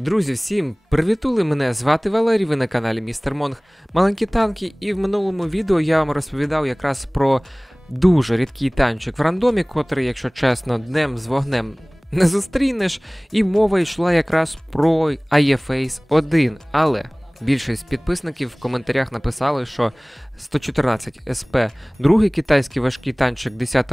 Друзі, всім привітули мене, звати Валерій, ви на каналі Містер Монг Маленькі танки, і в минулому відео я вам розповідав якраз про дуже рідкий танчик в рандомі, котрий, якщо чесно, днем з вогнем не зустрінеш. І мова йшла якраз про IFACE 1. Але більшість підписників в коментарях написали, що 114 СП, другий китайський важкий танчик 10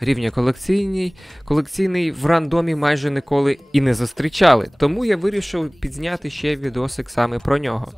рівня колекційний, колекційний в рандомі майже ніколи і не зустрічали. Тому я вирішив підзняти ще відосик саме про нього.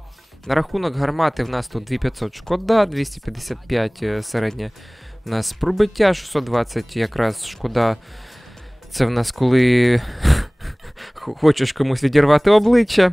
На рахунок гармати в нас тут 2500 шкода, 255 е, середнє у нас пробиття, 620 якраз шкода. Це в нас коли хочеш комусь відірвати обличчя,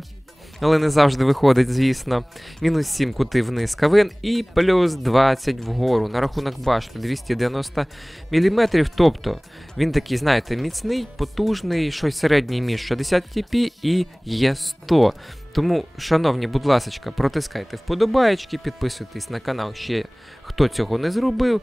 але не завжди виходить, звісно. Мінус 7 кути вниз кавен і плюс 20 вгору. На рахунок башти 290 мм. Тобто він такий, знаєте, міцний, потужний, щось середній між 60 TP і є 100. Тому, шановні, будь ласка, протискайте вподобаєчки, підписуйтесь на канал ще хто цього не зробив.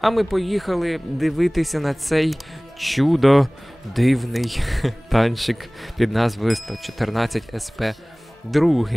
А ми поїхали дивитися на цей чудо дивний танчик під назвою 114 СП 2.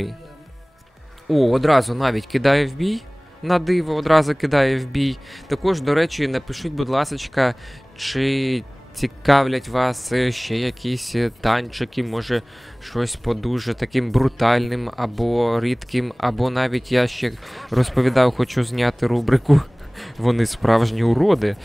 О, одразу навіть кидає в бій. На диво, одразу кидає в бій. Також, до речі, напишіть, будь ласка, чи цікавлять вас е, ще якісь е, танчики, може щось по дуже таким брутальним або рідким, або навіть я ще розповідав, хочу зняти рубрику. Вони справжні уроди.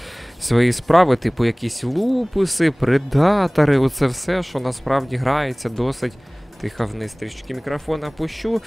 Свої справи, типу якісь лупуси, предатори, оце все, що насправді грається досить. Тихо вниз трішки мікрофон опущу.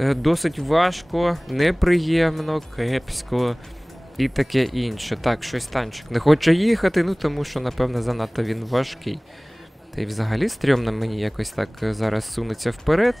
Е, Досить важко, неприємно, кепсько і таке інше. Так, щось танчик не хоче їхати, ну тому що, напевно, занадто він важкий. Та й взагалі стрьомно мені якось так е, зараз сунеться вперед.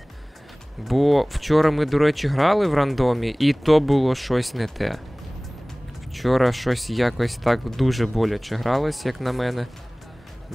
Бо вчора ми, до речі, грали в рандомі, і то було щось не те. Вчора щось якось так дуже боляче гралось, як на мене.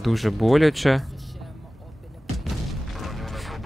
Дуже боляче.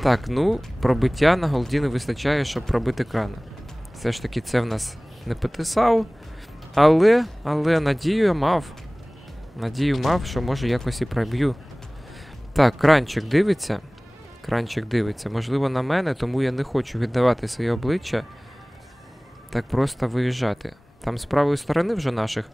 Так, ну, пробиття на голді не вистачає, щоб пробити крана. Все ж таки, це в нас не потисав. Але, але надію я мав. Надію мав, що може якось і проб'ю. Так, кранчик дивиться. Кранчик дивиться. Можливо, на мене, тому я не хочу віддавати своє обличчя. Так просто виїжджати. Там з правої сторони вже наших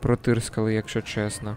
протирскали, якщо чесно.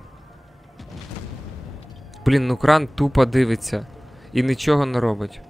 Блін, ну кран тупо дивиться. І нічого не робить.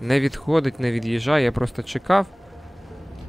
Не відходить, не від'їжджає. Я просто чекав,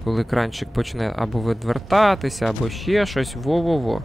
коли кранчик почне або відвертатися, або ще щось. Во-во-во.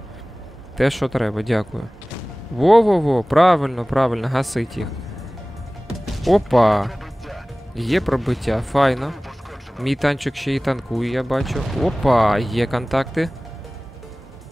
Те, що треба, дякую. Во-во-во, правильно, правильно, гасить їх. Опа! Є пробиття, файно. Мій танчик ще й танкує, я бачу. Опа, є контакти.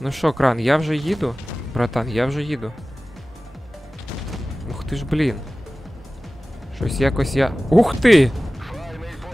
Ну що, кран, я вже їду? Братан, я вже їду. Ух ти ж, блін. Щось якось я. Ух ти!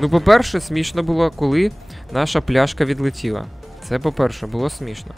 Ну, по-перше, смішно було, коли наша пляшка відлетіла. Це, по-перше, було смішно.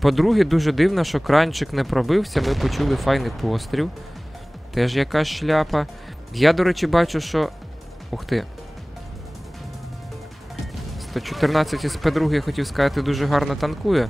По-друге, дуже дивно, що кранчик не пробився, ми почули файний постріл. Теж якась шляпа. Я, до речі, бачу, що. Ух ти. 114 СП2, я хотів сказати, дуже гарно танкує.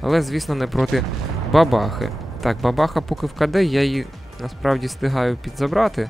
Але, звісно, не проти бабахи. Так, бабаха поки в КД, я її насправді стигаю підзабрати.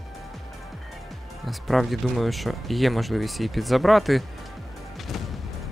Насправді думаю, що є можливість її підзабрати.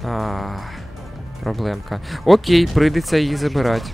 А, проблемка. Окей, прийдеться її забирати.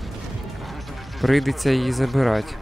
Прийдеться її забирати.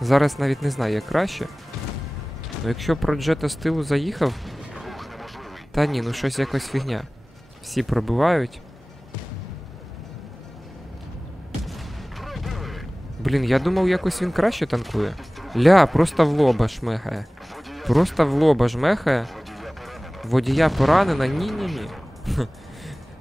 Зараз навіть не знаю, як краще. Ну, якщо про джета з тилу заїхав. Та ні, ну щось якось фігня. Всі пробивають. Блін, я думав, якось він краще танкує. Ля, просто в лоба шмехає. Просто в лоба жмехає. Водія поранена. Ні-ні-ні.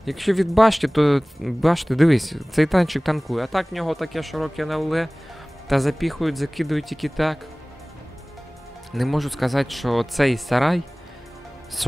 Якщо від башти, то башти, дивись, цей танчик танкує. А так в нього таке широке НЛД. Та запіхують, закидують тільки так. Не можу сказати, що цей сарай.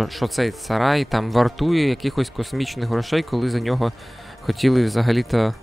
Що цей сарай там вартує якихось космічних грошей, коли за нього хотіли взагалі-то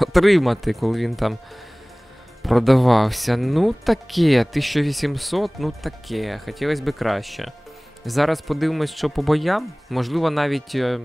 отримати, коли він там продавався. Ну таке, 1800, ну таке, хотілося б краще. Зараз подивимось, що по боям. Можливо, навіть е,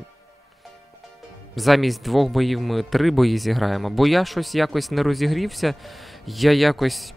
замість двох боїв ми три бої зіграємо. Бо я щось якось не розігрівся, я якось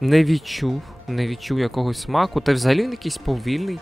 не відчув не відчув якогось смаку, та взагалі якийсь повільний.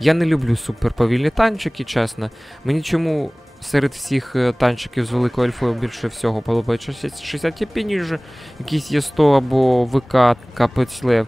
Я не люблю суперповільні танчики, чесно. Мені чому серед всіх е, танчиків з великою альфою більше всього подобається 60 60 TP, ніж якийсь Є100 або ВК капець лев.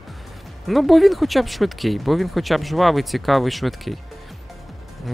Ну, бо він хоча б швидкий, бо він хоча б жвавий, цікавий, швидкий.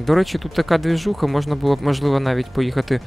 До речі, тут така двіжуха, можна було б, можливо, навіть поїхати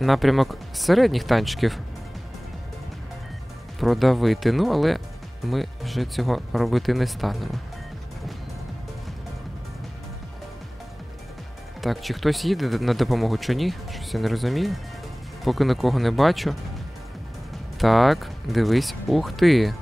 напрямок середніх танчиків. Продавити. Ну, але ми вже цього робити не станемо. Так, чи хтось їде на допомогу, чи ні? Щось я не розумію. Поки нікого не бачу. Так, дивись. Ух ти.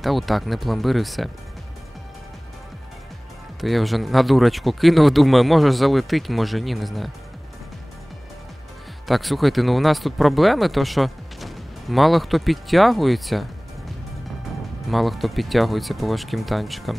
Та отак, не пломбири все. То я вже на дурочку кинув, думаю, може залетить, може ні, не знаю. Так, слухайте, ну у нас тут проблеми, то що мало хто підтягується. Мало хто підтягується по важким танчикам.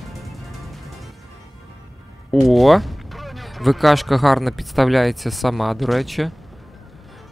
О! ВКшка гарно підставляється сама, до речі.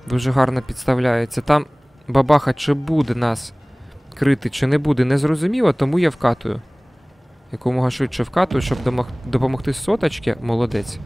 Дуже гарно підставляється. Там бабаха чи буде нас крити, чи не буде, не зрозуміло, тому я вкатую. Якомога швидше вкатую, щоб допомогти соточки. Молодець.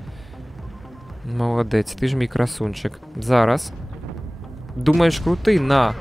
Молодець, ти ж мій красунчик. Зараз. Думаєш, крутий? На.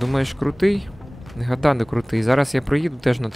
Думаєш, крутий? Не гада, не крутий. Зараз я проїду теж на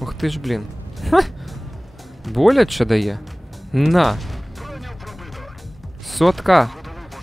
Ух ти ж, блін. Ха! Боляче дає. На. Сотка.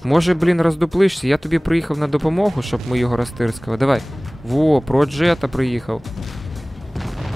Може, блін, роздуплишся. Я тобі приїхав на допомогу, щоб ми його розтирскали. Давай. Во, про джета приїхав.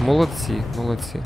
Молодці, молодці.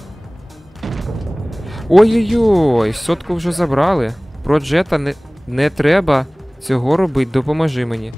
Ой-ой-ой, сотку вже забрали. Про джета не, не треба цього робити. Допоможи мені.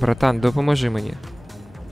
Братан, допоможи мені.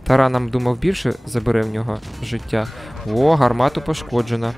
Тараном думав більше забере в нього життя. О, гармату пошкоджена.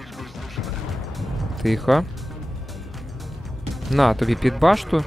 Тихо. На, тобі під башту.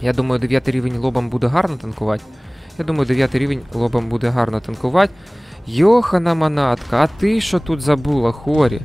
Я думаю, 9 рівень лобом буде гарно танкувати. Я думаю, 9 рівень лобом буде гарно танкувати. Йохана манатка, а ти що тут забула, хорі?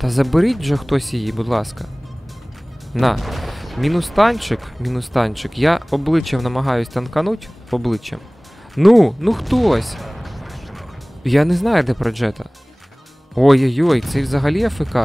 Та заберіть же хтось її, будь ласка. На. Мінус танчик, мінус танчик. Я обличчям намагаюсь танкануть. Обличчям. Ну, ну хтось. Я не знаю, де проджета. Ой-ой-ой, цей взагалі АФК.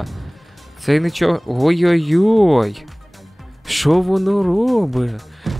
Цей нічого. Ой-ой-ой. Що воно робить?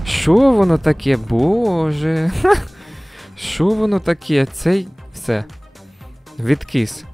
Що воно таке? Боже. Що воно таке? Цей. Все. Відкис.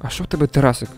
А що в тебе, Тарасик?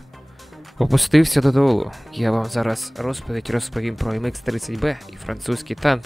Опустився додолу. Я вам зараз розповідь розповім про MX-30B і французький танк,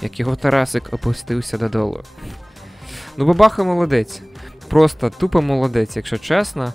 як його Тарасик опустився додолу. Ну, бабаха молодець. Просто тупо молодець, якщо чесно.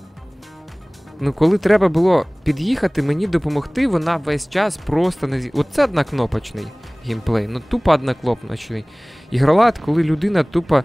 Ну, коли треба було під'їхати, мені допомогти, вона весь час просто не зі. Оце однокнопочний геймплей. Ну, тупо однокнопочний. Ігролад, коли людина тупо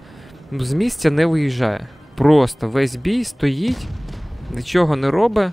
з місця не виїжджає. Просто весь бій стоїть, нічого не робить.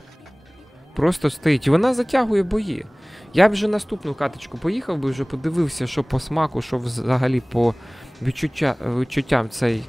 Просто стоїть. І вона затягує бої. Я вже наступну каточку поїхав би, вже подивився, що по смаку, що взагалі по відчуття, відчуттям цей.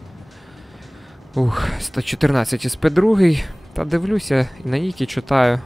Ух, 114 СП2. Та дивлюся на Нікі читаю.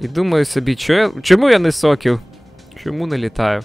І думаю собі, чо я, чому я не соків? Чому не літаю?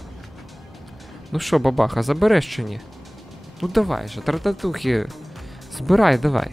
Ну що, бабаха, забереш чи ні? Ну давай же, тартатухи. Збирай, давай.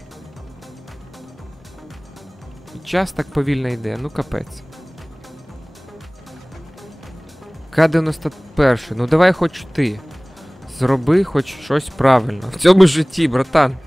І час так повільно йде, ну капець. К-91, ну давай хоч ти. Зроби хоч щось правильно. В цьому житті, братан.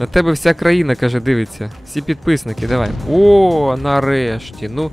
На тебе вся країна, каже, дивиться. Всі підписники, давай. О, нарешті. Ну,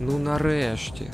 ну нарешті.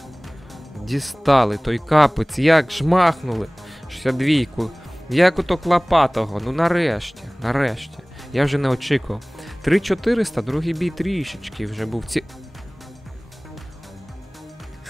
Дістали той капець, як жмахнули. 62-ку. Як ото клопатого. Ну нарешті, нарешті. Я вже не очікував. 3400, другий бій трішечки вже був. Ці...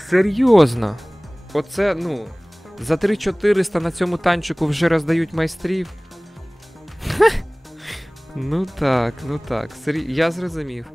Серйозно. Оце, ну. За 3400 на цьому танчику вже роздають майстрів. Ну так, ну так. Я зрозумів.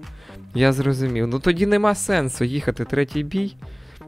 Я зрозумів. Ну тоді нема сенсу їхати третій бій,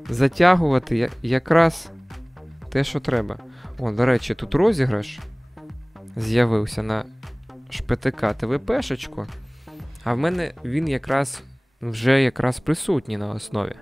затягувати якраз те, що треба. О, до речі, тут розіграш з'явився на ШПТК ТВПшечку. А в мене він якраз вже якраз присутній на основі.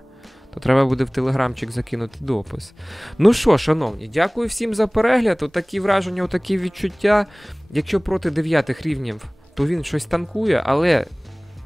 то треба буде в телеграмчик закинути допис. Ну що, шановні, дякую всім за перегляд. Отакі враження, отакі відчуття. Якщо проти дев'ятих рівнів, то він щось танкує, але,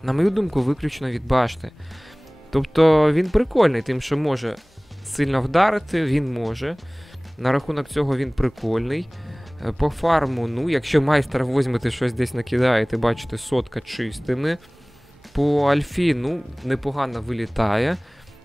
на мою думку, виключно від башти. Тобто він прикольний, тим, що може сильно вдарити, він може. На рахунок цього він прикольний. Е, По фарму, ну, якщо майстер возьмете щось десь накидаєте, бачите, сотка чистими. По альфі, ну, непогано вилітає.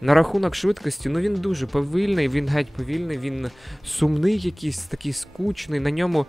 На рахунок швидкості, ну він дуже повільний, він геть повільний, він сумний, якийсь такий скучний. На ньому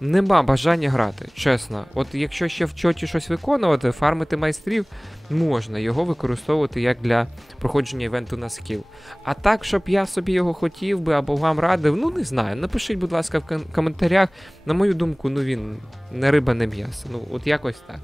нема бажання грати, чесно. От якщо ще в чоті щось виконувати, фармити майстрів, можна його використовувати як для проходження івенту на скіл. А так, щоб я собі його хотів би або вам радив, ну не знаю. Напишіть, будь ласка, в коментарях. На мою думку, ну він не риба, не м'ясо. Ну, от якось так.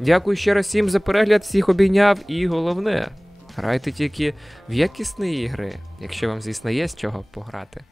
Дякую ще раз всім за перегляд, всіх обійняв і головне. Грайте тільки в якісні ігри, якщо вам, звісно, є з чого пограти.